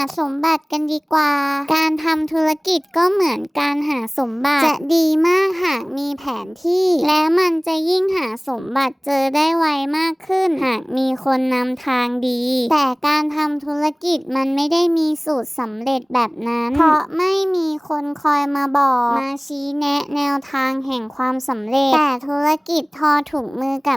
หาสมบัติกันดีกว่า การทำธุรกิจก็เหมือนการหาสมบัติ จะดีมากหากมีแผนที่ และมันจะยิ่งหาสมบัติเจอได้ไวมากขึ้น หากมีคนนำทางดี แต่การทำธุรกิจมันไม่ได้มีสูตรสำเร็จแบบนั้น เพราะไม่มีคนคอยมาบอก มาชี้แนะแนวทางแห่งความสำเร็จ แต่ธุรกิจทอถุงมือกั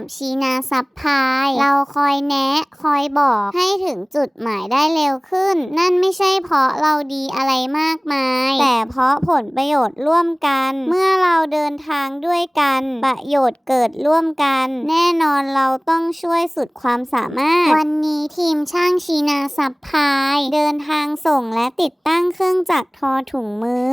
บชีนาซับพลาย เราคอยแนะ คอยบอกให้ถึงจุดหมายได้เร็วขึ้น นั่นไม่ใช่เพราะเราดีอะไรมากมาย แต่เพราะผลประโยชน์ร่วมกัน เมื่อเราเดินทางด้วยกัน ประโยชน์เกิดร่วมกัน แน่นอนเราต้องช่วยสุดความสามารถ วันนี้ทีมช่างชีนาซับพายเดินทางส่งและติดตั้งเครื่องจักรทอถุงมือ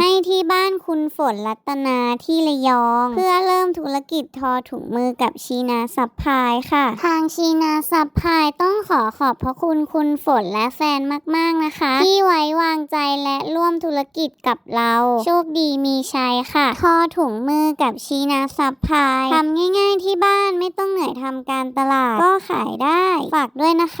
ให้ที่บ้านคุณฝนรัตนาที่ระยอง เพื่อเริ่มธุรกิจทอถุงมือกับชีนาซับพายค่ะ ทางชีนาซับพายต้องขอขอบพระคุณคุณฝนและแฟนมาก ๆ นะคะที่ไว้วางใจและร่วมธุรกิจกับเรา โชคดีมีชัยค่ะทอถุงมือกับชีนาซับพลายทำง่าย ๆ ที่บ้านไม่ต้องเหนื่อยทำการตลาดก็ขายได้ ฝากด้วยนะค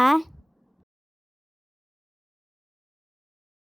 ะ